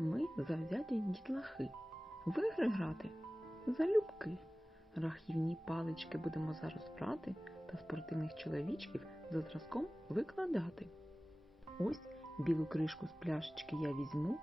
Ми завзяті дітлахи. В грати залюбки. Рахівні палички будемо зараз брати та спортивних чоловічків за зразком викладати. Ось білу кришку з пляшечки я візьму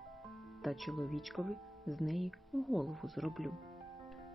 та чоловічкові з неї голову зроблю.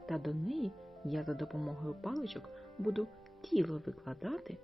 Та до неї я за допомогою паличок буду тіло викладати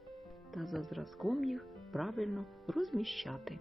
та за зразком їх правильно розміщати.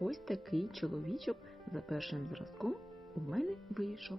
Ось такий чоловічок за першим зразком у мене вийшов.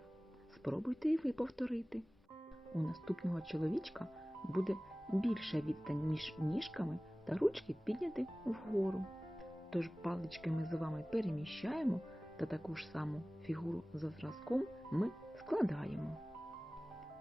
Спробуйте і ви повторити. У наступного чоловічка буде більша відстань між ніжками та ручки підняти вгору. Тож палички ми з вами переміщаємо та таку ж саму фігуру за зразком ми складаємо.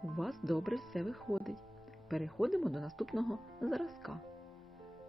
У вас добре все виходить. Переходимо до наступного зразка.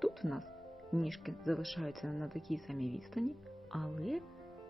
Тут в нас ніжки залишаються на такій самій відстані, але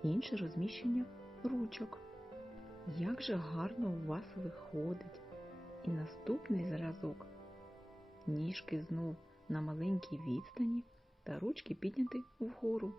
інше розміщення ручок. Як же гарно у вас виходить! І наступний зразок. Ніжки знов на маленькій відстані та ручки підняти вгору.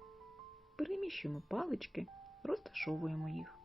Переміщуємо палички, розташовуємо їх.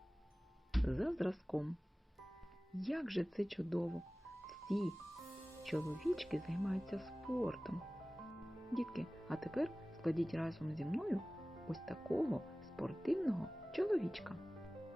За зразком. Як же це чудово! Всі чоловічки займаються спортом. Дітки, а тепер складіть разом зі мною ось такого спортивного чоловічка.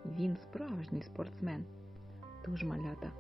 Він справжній спортсмен. Тож, малята,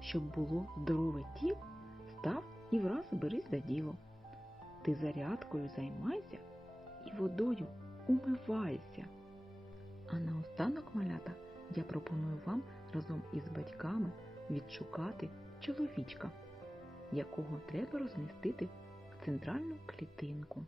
щоб було здорове тіло, став і враз берись за діло. Ти зарядкою займайся і водою умивайся. А наостанок, малята, я пропоную вам разом із батьками відшукати чоловічка, якого треба розмістити центральну клітинку.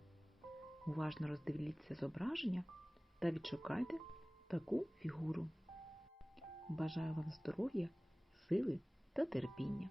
Уважно роздивіться зображення та відшукайте таку фігуру. Бажаю вам здоров'я, сили та терпіння.